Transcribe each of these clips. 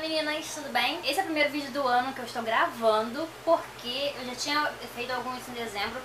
meninas, tudo bem? Esse é o primeiro vídeo do ano que eu estou gravando porque eu já tinha feito alguns em dezembro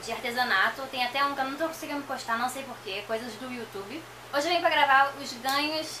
de artesanato. Tem até um que eu não tô conseguindo postar, não sei porquê, coisas do YouTube. Hoje eu vim pra gravar os ganhos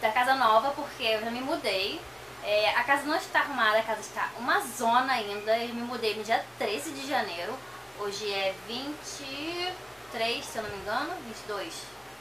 da casa nova porque eu já me mudei. É, a casa não está arrumada, a casa está uma zona ainda. Eu me mudei no dia 13 de janeiro. Hoje é 23, se eu não me engano, 22.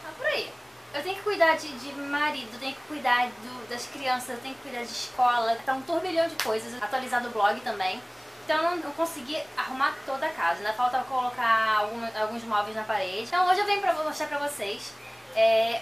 Tá por aí eu tenho que cuidar de, de marido, tenho que cuidar do, das crianças, tenho que cuidar de escola, tá um turbilhão de coisas, atualizar o blog também. Então eu não consegui arrumar toda a casa, ainda falta colocar algum, alguns móveis na parede. Então hoje eu venho pra mostrar pra vocês é,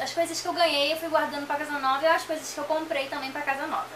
as coisas que eu ganhei, eu fui guardando pra casa nova e as coisas que eu comprei também pra casa nova.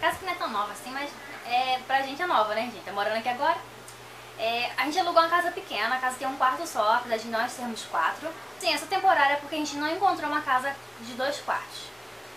Casa que não é tão nova assim, mas é, pra gente é nova, né gente? Tá morando aqui agora. É, a gente alugou uma casa pequena, a casa tem um quarto só, apesar de nós sermos quatro. Sim, essa temporada é porque a gente não encontrou uma casa de dois quartos,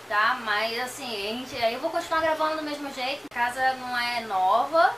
tá? Mas assim, a gente, eu vou continuar gravando do mesmo jeito. A casa não é nova,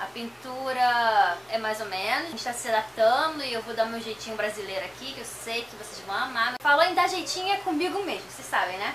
a pintura é mais ou menos, a gente tá se adaptando e eu vou dar meu jeitinho brasileiro aqui, que eu sei que vocês vão amar. Falou em dar jeitinho é comigo mesmo, vocês sabem, né?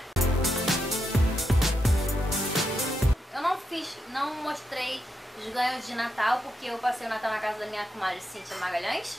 Eu não fiz, não mostrei os ganhos de Natal, porque eu passei o Natal na casa da minha comadre Cíntia Magalhães,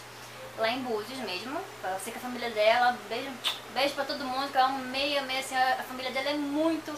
lá em Búzios mesmo. Eu sei que a família dela, beijo, beijo pra todo mundo, que eu amei, amei, assim, a família dela é muito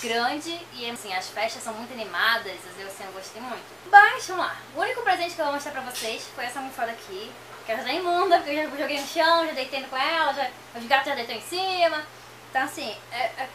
grande e assim, as festas são muito animadas, eu, assim, eu gostei muito. Mas, vamos lá, o único presente que eu vou mostrar pra vocês foi essa almofada aqui, que é imunda, porque eu já joguei no chão, já deitei com ela, já, os gatos já deitou em cima, então assim, é, é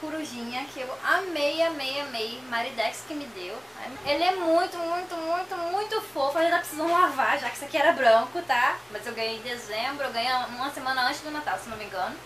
corujinha que eu amei, amei, amei. Maridex que me deu. Ele é muito, muito, muito, muito fofo. Ainda precisam lavar, já que isso aqui era branco, tá? Mas eu ganhei em dezembro, eu ganhei uma semana antes do Natal, se não me engano.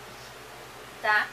Tá?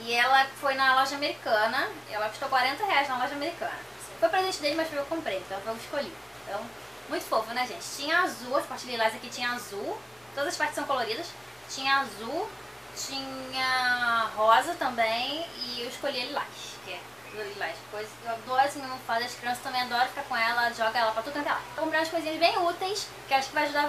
E ela foi na loja americana. Ela custou 40 reais na loja americana. Foi presente dele, mas foi eu comprei, então eu escolhi. Então, muito fofo, né, gente? Tinha azul, as partes lilás aqui tinha azul. Todas as partes são coloridas. Tinha azul, tinha rosa também e eu escolhi lilás, que é lilás. Coisa, eu adoro essa assim, almofada, as crianças também adoram ficar com ela, joga ela pra tudo quanto é lá. Comprar umas coisinhas bem úteis, que acho que vai ajudar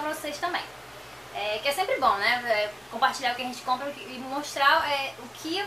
vocês também. É, que é sempre bom, né? É, compartilhar o que a gente compra e mostrar é, o que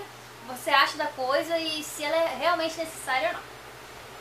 você acha da coisa e se ela é realmente necessária ou não.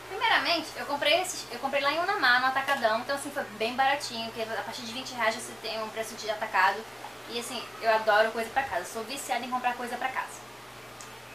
Primeiramente, eu comprei esses, eu comprei lá em Unamar, no Atacadão, então assim foi bem baratinho, porque a partir de 20 reais você tem um preço de atacado. E assim, eu adoro coisa pra casa, sou viciada em comprar coisa pra casa.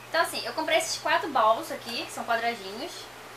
Então assim, eu comprei esses quatro balls aqui, que são quadradinhos,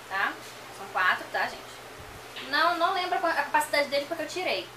tá? São quatro, tá, gente? Não, não lembro a capacidade dele porque eu tirei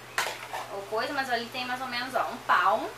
ou coisa, mas ali tem mais ou menos, ó, um palmo.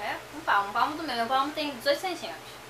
É, um palmo, um palmo do meu. Meu palmo tem 18 centímetros.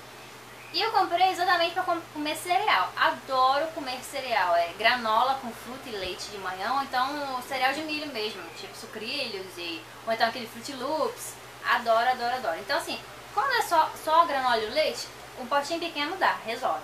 E eu comprei exatamente para comer cereal. Adoro comer cereal. É granola com fruta e leite de manhã, ou então cereal de milho mesmo, tipo sucrilhos, e, ou então aquele Fruit Loops. Adoro, adoro, adoro. Então assim, quando é só, só granola e leite, um potinho pequeno dá, resolve.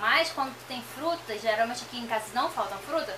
Mas quando tem fruta, geralmente aqui em casa não faltam fruta,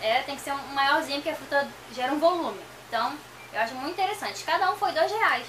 é, tem que ser um maiorzinho porque a fruta gera um volume. Então, eu acho muito interessante. Cada um foi dois reais.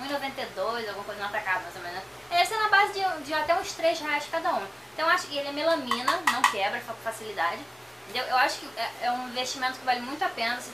1,92, alguma coisa no atacado mais ou menos. Esse é na base de, de até uns 3 reais cada um. Então eu acho que ele é melamina, não quebra com facilidade. Entendeu? Eu acho que é, é, um investimento que vale muito a pena se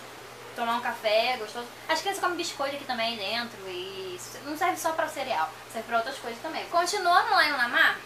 tomar um café gostoso. As crianças comem biscoito aqui também dentro e não serve só para cereal, serve para outras coisas também. Continuando lá em Unamar,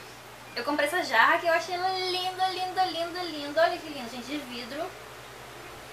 eu comprei essa jarra que eu achei linda, linda, linda, linda. Olha que linda, gente, de vidro.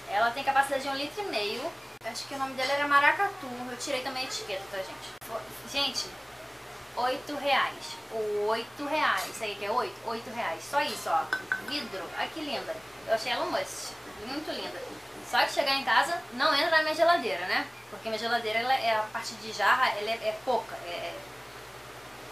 Ela tem capacidade de um litro e meio. Acho que o nome dela era Maracatu. Eu tirei também a etiqueta, tá, gente? Gente, 8 reais. 8 reais. Isso aí que é 8? 8 reais. Só isso, ó. Vidro. Olha que linda. Eu achei ela um must. Muito linda. Só que chegar em casa, não entra na minha geladeira, né? Porque minha geladeira, ela é a parte de jarra, ela é, é pouca. É, é,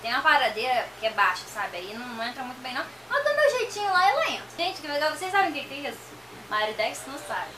tem uma paradeira que é baixa, sabe? Aí não, não entra muito bem, não. Mas do meu jeitinho lá, ela entra. Gente, que legal. Vocês sabem o que é isso? Maridex não sabe.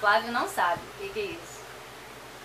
Flávio não sabe o que, que é isso.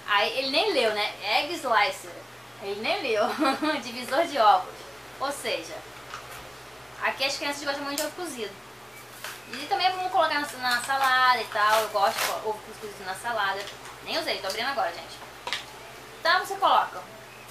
Aí ele nem leu, né? Egg Slicer. Ele nem leu. Divisor de ovos. Ou seja, aqui as crianças gostam muito de ovo cozido. E também vamos colocar na, na salada e tal. Eu gosto de ovo cozido na salada. Nem usei, tô abrindo agora, gente. Então você coloca.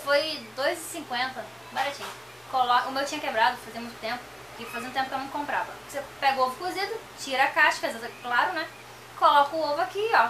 Foi R$2,50, baratinho. Coloca, o meu tinha quebrado, fazia muito tempo. E fazia um tempo que eu não comprava. Você pega o ovo cozido, tira a casca, claro, né? Coloco o ovo aqui, ó.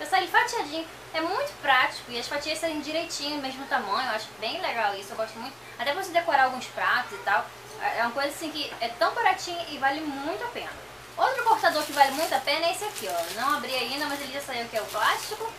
Já sai ele fatiadinho. É muito prático e as fatias serem direitinho, mesmo tamanho, eu acho bem legal isso, eu gosto muito. Até pra você decorar alguns pratos e tal. É uma coisa assim que é tão baratinho e vale muito a pena. Outro cortador que vale muito a pena é esse aqui, ó. Não abri ainda, mas ele já saiu que é o plástico,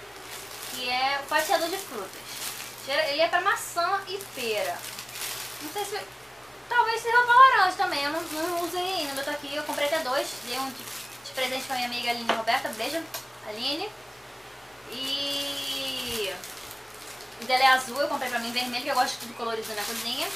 que é o fatiador de frutas. Ele é pra maçã e pera. Não sei se... Talvez seja pra laranja também, eu não, não usei ainda, meu tá aqui, eu comprei até dois, dei um de presente pra minha amiga Aline Roberta, beijo, Aline. E o dela é azul, eu comprei pra mim vermelho, que eu gosto de tudo colorido na cozinha.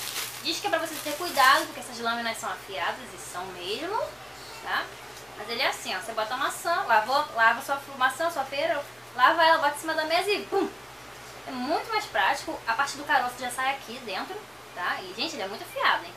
Diz que é pra você ter cuidado, porque essas lâminas são afiadas e são mesmo, tá? Mas ele é assim, ó, você bota a maçã, lava, lava sua maçã, sua pera, lava ela, bota em cima da mesa e pum! É muito mais prático, a parte do caroço já sai aqui dentro, tá? E, gente, ele é muito afiado, hein?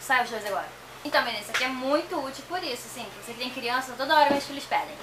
Sai os dois agora. Então, menina, isso aqui é muito útil por isso, assim. Você tem criança, toda hora meus filhos pedem.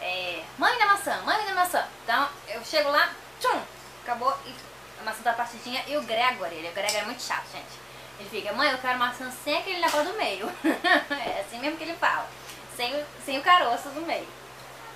É, mãe da maçã, mãe da maçã. Então, eu chego lá, tchum, acabou e a maçã tá partidinha. E o Gregory, ele, o Gregory é muito chato, gente. Ele fica, mãe, eu quero maçã sem aquele negócio do meio. é assim mesmo que ele fala. Sem, sem o caroço do meio.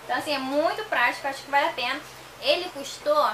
Então, assim, é muito prático, acho que vale a pena. Ele custou,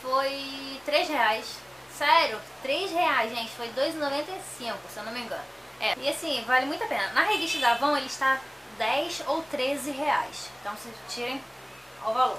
foi 3 reais Sério, 3 reais, gente, foi 2,95, se eu não me engano. É, e assim, vale muito a pena. Na revista da Avon ele está 10 ou 13 reais. Então vocês tirem o valor.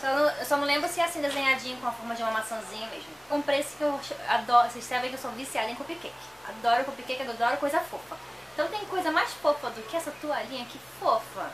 Só não, eu só não lembro se é assim desenhadinho com a forma de uma maçãzinha mesmo. Comprei esse que eu adoro, vocês sabem que eu sou viciada em cupcake. Adoro cupcake, adoro coisa fofa. Então tem coisa mais fofa do que essa toalhinha, que fofa.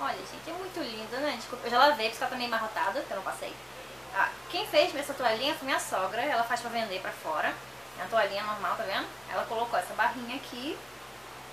Olha, gente, é muito linda, né? Desculpa, eu já lavei, porque ela tá meio amarrotada, que eu não passei. Ah, quem fez essa toalhinha foi minha sogra, ela faz pra vender pra fora. É uma toalhinha normal, tá vendo? Ela colocou essa barrinha aqui,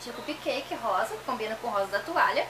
tipo cupcake rosa, combina com o rosa da toalha.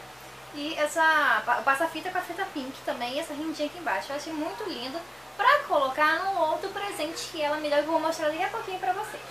E essa passa-fita com a fita pink também, e essa rendinha aqui embaixo. Eu achei muito lindo pra colocar num outro presente que ela me deu, que eu vou mostrar daqui a pouquinho pra vocês.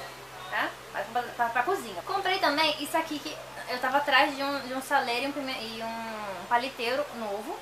Tá? Pra, pra, pra, pra cozinha. Comprei também isso aqui que eu tava atrás de um, de um saleiro e um, e um paliteiro novo.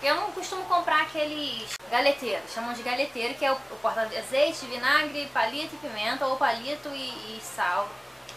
Eu não costumo comprar aqueles galeteiros, chamam de galeteiro, que é o, porta de azeite, vinagre, palito e pimenta, ou palito e, e sal,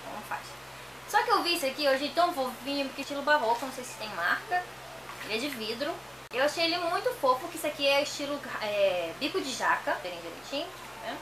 como faz. Só que eu vi esse aqui, eu achei tão fofinho, porque estilo barroco, não sei se tem marca, ele é de vidro. Eu achei ele muito fofo, que isso aqui é estilo é, bico de jaca, bem direitinho, né?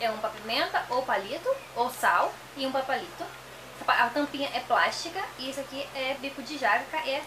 É um para pimenta, ou palito, ou sal, e um para palito. A tampinha é plástica, e isso aqui é bico de jaca, é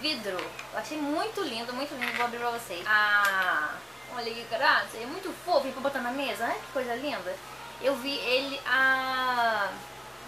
vidro. Eu achei muito lindo, muito lindo. Vou abrir pra vocês. Ah, olha que graça. É muito fofo. Pra botar na mesa, né? Que coisa linda. Eu vi ele a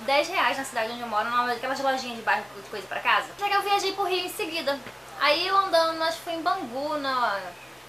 10 reais na cidade onde eu moro, numa daquelas lojinhas de bairro de coisa pra casa. Já que eu viajei pro Rio em seguida. Aí eu andando, acho que foi em Bangu, na,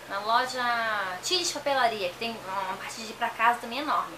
na loja Tis Papelaria, que tem uma parte de ir pra casa também enorme.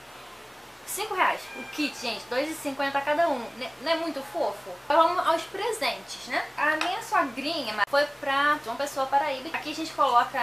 5 reais o kit, gente, 2,50 cada um. Né, não é muito fofo? Vamos aos presentes, né? A minha sogrinha foi pra uma Pessoa Paraíba. Aqui a gente coloca...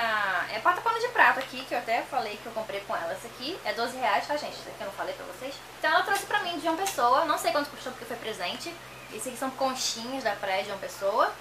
É porta-pano de prato aqui, que eu até falei que eu comprei com ela. Esse aqui é 12 reais, tá, gente? Esse aqui eu não falei pra vocês. Então ela trouxe pra mim de uma pessoa. Não sei quanto custou porque foi presente. Esse aqui são conchinhas da praia de uma pessoa.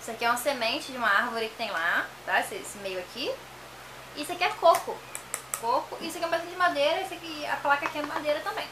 Isso aqui é uma semente de uma árvore que tem lá, tá? Esse, esse meio aqui. Isso aqui é coco coco. Isso aqui é um pedaço de madeira, esse aqui, a placa aqui é madeira também.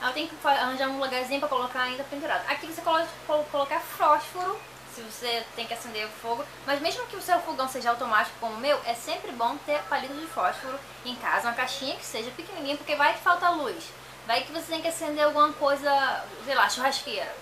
Ela tem que arranjar um lugarzinho pra colocar ainda pendurado. Aqui você pode colocar fósforo, se você tem que acender o fogo. Mas mesmo que o seu fogão seja automático como o meu, é sempre bom ter palito de fósforo em casa. Uma caixinha que seja pequenininha, porque vai que falta luz. Vai que você tem que acender alguma coisa, sei lá, churrasqueira.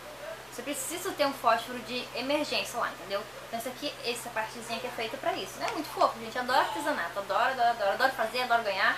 Você precisa ter um fósforo de emergência lá, entendeu? Então essa aqui, essa partezinha que é feita pra isso, né? Muito fofo, gente. Adoro artesanato, adoro, adoro, adoro. Adoro fazer, adoro ganhar,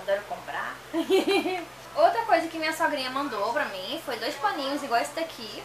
adoro comprar. Outra coisa que minha sogrinha mandou pra mim foi dois paninhos igual esse daqui.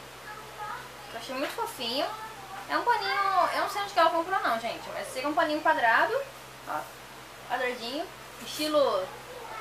Que eu achei muito fofinho. É um paninho, eu não sei onde que ela comprou não, gente. Mas seria um paninho quadrado, ó, quadradinho. Estilo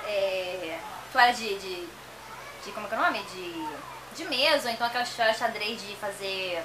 é, toalha de, de, de, como é que é o nome? De de mesa, ou então aquela história xadrez de fazer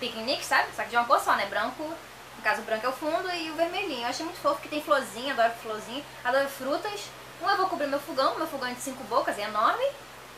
piquenique, sabe? Só que de uma cor só, né? Branco, no caso o branco é o fundo e o vermelhinho. Eu achei muito fofo, que tem florzinha, adoro florzinha, adoro frutas. Um eu vou cobrir meu fogão, meu fogão é de cinco bocas, é enorme,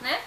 né?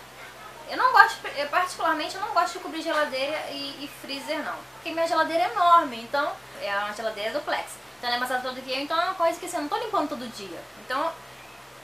Eu não gosto, eu, particularmente, eu não gosto de cobrir geladeira e, e, freezer, não. Porque minha geladeira é enorme, então, é uma geladeira duplex. Então ela é amassada todo dia, então é uma coisa que assim, eu não tô limpando todo dia. Então,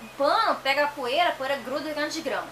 o pano pega a poeira, a poeira gruda e de grama.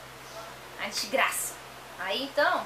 A desgraça. Aí então,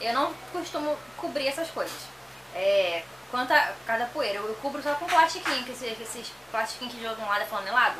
eu não costumo cobrir essas coisas. É, quanto a cada poeira, eu, cubro só com plastiquinho, que esses, esses plastiquinhos que jogam lá é flanelado.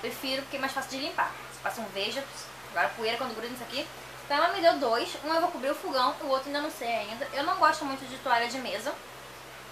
Prefiro porque é mais fácil de limpar. Você passa um veja, agora poeira quando gruda nisso aqui. Então ela me deu dois, um eu vou cobrir o fogão, o outro ainda não sei ainda. Eu não gosto muito de toalha de mesa.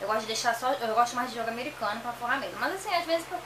Eu gosto de deixar só, eu gosto mais de jogo americano pra forrar a mesa. Mas assim, às vezes pra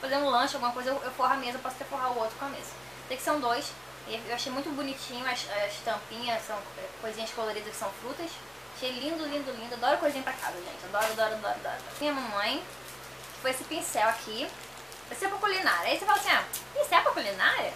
fazer um lanche, alguma coisa, eu, eu forro a mesa, posso até forrar o outro com a mesa. Tem que ser dois. Eu achei muito bonitinho as, as tampinhas, são é, coisinhas coloridas que são frutas. Achei lindo, lindo, lindo. Adoro coisinha pra casa, gente. Adoro, adoro, adoro, adoro. Minha mamãe, foi esse pincel aqui. Vai ser pra culinária. Aí você fala assim, ah, pincel é pra culinária?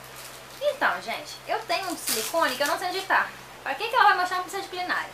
Então, gente, eu tenho um silicone que eu não sei onde tá. Pra que, que ela vai mostrar um pincel de culinária?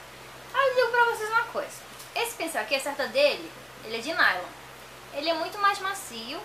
Aí eu digo pra vocês uma coisa. Esse pincel aqui, a certa dele, ele é de nylon. Ele é muito mais macio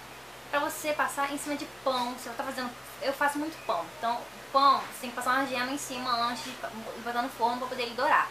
pra você passar em cima de pão. Se eu tá fazendo... Eu faço muito pão. Então, pão, você tem que passar uma gema em cima antes de botar no forno pra poder ele dourar.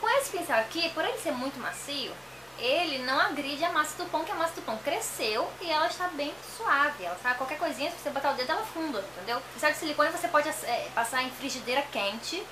Com esse pincel aqui, por ele ser muito macio, ele não agride a massa do pão, que a massa do pão cresceu e ela está bem suave. Ela sabe, qualquer coisinha, se você botar o dedo, ela funda, entendeu? Pincel de silicone você pode é, passar em frigideira quente,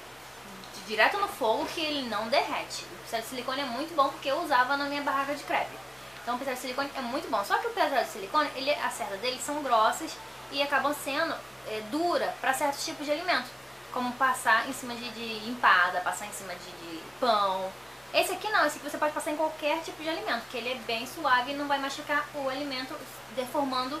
direto no fogo, que ele não derrete. O pincel de silicone é muito bom porque eu usava na minha barraca de crepe. Então o pincel de silicone é muito bom. Só que o pincel de silicone, ele, as cerdas dele são grossas e acabam sendo é, dura para certos tipos de alimento. Como passar em cima de, de empada, passar em cima de, de pão, esse aqui não, esse aqui você pode passar em qualquer tipo de alimento, que ele é bem suave e não vai machucar o alimento, deformando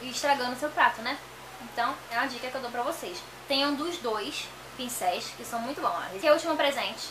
e estragando o seu prato, né? Então, é uma dica que eu dou pra vocês. Tenham dos dois pincéis, que são muito bons. Esse é o último presente.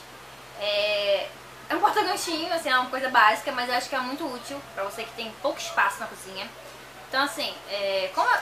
É, é um porta-ganchinho, assim, é uma coisa básica, mas eu acho que é muito útil pra você que tem pouco espaço na cozinha. Então, assim, é, como a,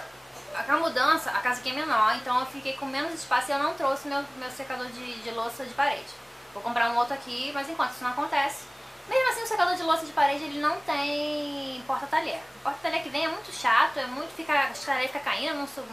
a mudança, a casa aqui é menor, então eu fiquei com menos espaço e eu não trouxe meu, meu secador de, de louça de parede. Vou comprar um outro aqui, mas enquanto isso não acontece... Mesmo assim, o secador de louça de parede, ele não tem porta-talher. O porta-talher que vem é muito chato, é muito... Fica, a talher fica caindo, eu não sou...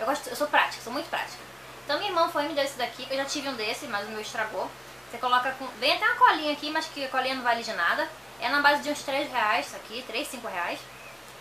eu, gosto, eu sou prática, sou muito prática. Então minha irmã foi e me deu esse daqui, eu já tive um desse, mas o meu estragou. Você coloca com... Vem até uma colinha aqui, mas que a colinha não vale de nada. É na base de uns 3 reais isso aqui, 3, 5 reais.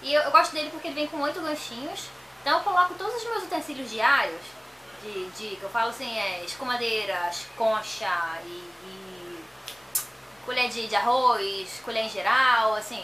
E eu, eu gosto dele porque ele vem com 8 ganchinhos. Então eu coloco todos os meus utensílios diários de, de que eu falo assim, é escumadeiras, concha e, e colher de, de, arroz, colher em geral, assim,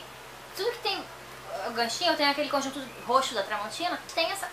tudo que tem ganchinho, eu tenho aquele conjunto roxo da Tramontina, tem essa,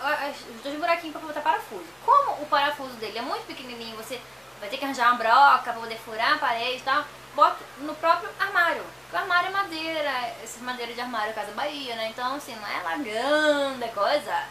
os dois buraquinhos para botar parafuso. Como o parafuso dele é muito pequenininho, você vai ter que arranjar uma broca para poder furar a parede e tal, bota no próprio armário. O armário é madeira, essas madeiras de armário Casa Bahia, né? Então, assim, não é lá grande coisa.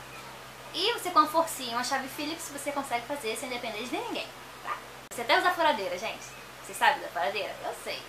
E você com a forcinha, uma chave Phillips, você consegue fazer sem depender de ninguém, tá? Você até usa furadeira, gente. Você sabe da furadeira? Eu sei.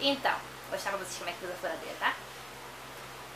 Então, vou mostrar pra vocês como é que usa a furadeira, tá?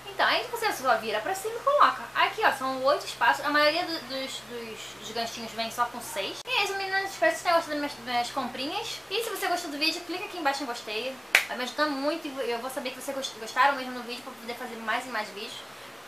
Então, aí você só vira pra cima e coloca. Aqui, ó, são oito espaços. A maioria do, dos, dos, dos, ganchinhos vem só com seis. E é isso, meninas. Espero que vocês tenham gostado das minhas, minhas comprinhas. E se você gostou do vídeo, clica aqui embaixo em gostei. Vai me ajudar muito e eu vou saber que vocês gostaram mesmo do vídeo pra poder fazer mais e mais vídeos.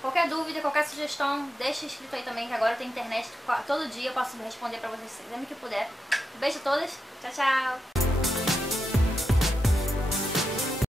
Qualquer dúvida, qualquer sugestão, deixa escrito aí também, que agora tem internet todo dia, eu posso responder pra vocês sempre que puder. beijo a todas, tchau, tchau!